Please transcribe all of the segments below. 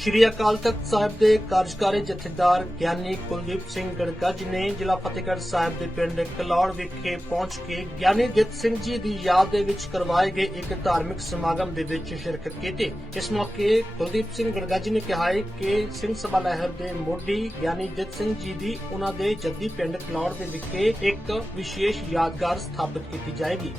ਸ਼੍ਰੀ ਅਕਾਲ ਤਖਤ ਸਾਹਿਬ ਦੇ ਕਾਰਜਕਾਰੀ ਜਥੇਦਾਰ ਗਿਆਨੀ ਕੁਲਦੀਪ ਸਿੰਘ ਗੜਗੱਜ ਨੇ ਜ਼ਿਲ੍ਹਾ ਫਤਿਹਗੜ੍ਹ ਸਾਹਿਬ ਦੇ ਪਿੰਡ ਕਲੌੜ ਵਿਖੇ ਪਹੁੰਚ ਕੇ ਗਿਆਨੀ ਦਿੱਤ ਸਿੰਘ ਜੀ ਦੀ ਯਾਦ ਦੇ ਵਿੱਚ ਕਰਵਾਏ ਗਏ ਇੱਕ ਧਾਰਮਿਕ ਸਮਾਗਮ ਦੇ ਵਿੱਚ ਸ਼ਿਰਕਤ ਕੀਤੀ। ਇਸ ਮੌਕੇ ਕੁਲਦੀਪ ਸਿੰਘ ਗੜਗੱਜ ਨੇ ਕਿਹਾ ਕਿ ਸਿੰਘ ਸਭਾ ਲਹਿਰ ਦੇ ਮੋਢੀ ਗਿਆਨੀ ਦਿੱਤ ਸਿੰਘ ਜੀ ਦੀ ਉਹਨਾਂ ਦੇ ਜੱਦੀ ਪਿੰਡ ਕਲੌੜ ਦੇ ਵਿਖੇ ਇੱਕ ਵਿਸ਼ੇਸ਼ ਯਾਦਗਾਰ ਸਥਾਪਿਤ ਕੀਤੀ ਜਾਏਗੀ।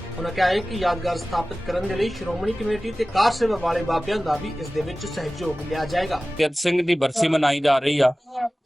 ਉਹਨਾਂ ਕਿਹਾ ਕਿ ਯਾਦਗਾਰ ਸਥਾਪਿਤ ਕਰਨ ਦੇ ਲਈ ਸ਼੍ਰੋਮਣੀ ਕਮੇਟੀ ਤੇ ਕਾਰ ਸੇਵਾ ਵਾਲੇ ਬਾਬਿਆਂ ਦਾ ਵੀ ਇਸ ਦੇ ਵਿੱਚ ਸਹਿਯੋਗ ਲਿਆ ਜਾਏਗਾ। ਗਿੱਧ ਸਿੰਘ ਦੀ ਬਰਸੀ ਮਨਾਈ ਜਾ ਰਹੀ ਆ।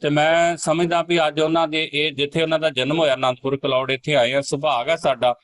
ਤੇ ਮੈਂ ਸਮਝਦਾ ਵੀ ਅੱਜ ਉਹਨਾਂ ਦੇ ਇਹ ਜਿੱਥੇ ਉਹਨਾਂ ਦਾ ਜਨਮ ਹੋਇਆ ਅਨੰਦਪੁਰ ਕਲੌੜ ਇੱਥੇ ਆਏ ਆ ਸੁਭਾਗ ਆ ਸਾਡਾ।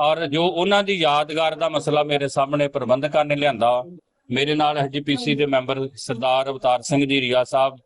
ਔਰ ਜੋ ਉਹਨਾਂ ਦੀ ਯਾਦਗਾਰ ਦਾ ਮਸਲਾ ਮੇਰੇ ਸਾਹਮਣੇ ਪ੍ਰਬੰਧਕਾਂ ਨੇ ਲਿਆਂਦਾ ਮੇਰੇ ਨਾਲ ਐਜੀਪੀਸੀ ਦੇ ਮੈਂਬਰ ਸਰਦਾਰ ਅਵਤਾਰ ਸਿੰਘ ਜੀ ਰੀਆ ਸਾਹਿਬ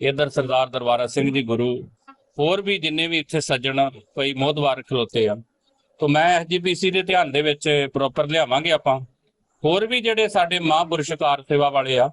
ਇਧਰ ਸਰਦਾਰ ਦਰਬਾਰਾ ਸਿੰਘ ਜੀ ਗੁਰੂ ਹੋਰ ਵੀ ਜਿੰਨੇ ਵੀ ਇੱਥੇ ਸੱਜਣ ਕੋਈ ਮੋਹਦਵਾਰ ਖਲੋਤੇ ਆ। ਤੋਂ ਮੈਂ ਐਜੀਪੀਸੀ ਦੇ ਧਿਆਨ ਦੇ ਵਿੱਚ ਪ੍ਰੋਪਰ ਲਿਆਵਾਂਗੇ ਆਪਾਂ। ਹੋਰ ਵੀ ਜਿਹੜੇ ਸਾਡੇ ਮਹਾਂਪੁਰਸ਼ ਕਾਰ ਸੇਵਾ ਵਾਲੇ ਆ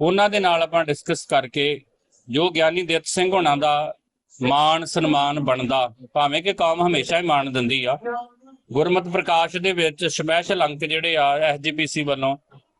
ਉਹਨਾਂ ਦੇ ਨਾਲ ਆਪਾਂ ਡਿਸਕਸ ਕਰਕੇ ਜੋ ਗਿਆਨੀ ਦਿੱਤ ਸਿੰਘ ਹੋਣਾ ਦਾ ਮਾਣ, ਸਨਮਾਨ ਬਣਦਾ, ਭਾਵੇਂ ਕਿ ਕੌਮ ਹਮੇਸ਼ਾ ਹੀ ਮਾਣ ਦਿੰਦੀ ਆ, ਗੁਰਮਤ ਪ੍ਰਕਾਸ਼ ਦੇ ਵਿੱਚ ਸਪੈਸ਼ਲ ਅੰਕ ਜਿਹੜੇ ਆ ਐਸਜੀਪੀਸੀ ਵੱਲੋਂ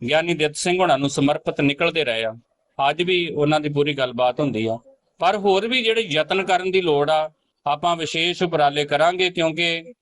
ਗਿਆਨੀ ਦਿੱਤ ਸਿੰਘ ਹੋਣਾ ਨੂੰ ਸਮਰਪਿਤ ਨਿਕਲਦੇ ਰਹੇ ਆ। ਅੱਜ ਵੀ ਉਹਨਾਂ ਦੀ ਪੂਰੀ ਗੱਲਬਾਤ ਹੁੰਦੀ ਆ। ਪਰ ਹੋਰ ਵੀ ਜਿਹੜੇ ਯਤਨ ਕਰਨ ਦੀ ਲੋੜ ਆ, ਆਪਾਂ ਵਿਸ਼ੇਸ਼ ਉਪਰਾਲੇ ਕਰਾਂਗੇ ਕਿਉਂਕਿ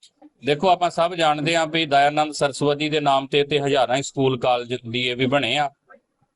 ਦੇਖੋ ਆਪਾਂ ਸਭ ਜਾਣਦੇ ਆਂ ਵੀ ਦਇਆਨੰਦ ਸਰਸਵਤੀ ਦੇ ਨਾਮ ਤੇ ਤੇ ਹਜ਼ਾਰਾਂ ਹੀ ਸਕੂਲ, ਕਾਲਜ ਡੀਏ ਬਣੇ ਆ।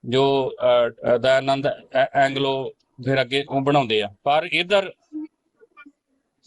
ਜੋ ਅਹ, ਦਇਆਨੰਦ ਐਂਗਲੋ ਫਿਰ ਅੱਗੇ ਉਹ ਬਣਾਉਂਦੇ ਆ। ਪਰ ਇਧਰ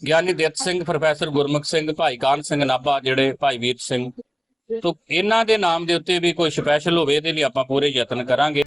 ਗਿਆਨੀ ਦਿੱਤ ਸਿੰਘ ਪ੍ਰੋਫੈਸਰ ਗੁਰਮੁਖ ਸਿੰਘ ਭਾਈ ਕਾਨ ਸਿੰਘ ਨਾਭਾ ਜਿਹੜੇ ਭਾਈ ਵੀਰ ਸਿੰਘ ਤੋਂ ਇਹਨਾਂ ਦੇ ਨਾਮ ਦੇ ਉੱਤੇ ਵੀ ਕੋਈ ਸਪੈਸ਼ਲ ਹੋਵੇ ਇਹਦੇ ਲਈ ਆਪਾਂ ਪੂਰੇ ਯਤਨ ਕਰਾਂਗੇ।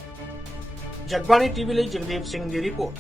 ਜਗਬਾਣੀ ਟੀਵੀ ਲਈ ਜਗਦੀਪ ਸਿੰਘ ਦੀ ਰਿਪੋਰਟ।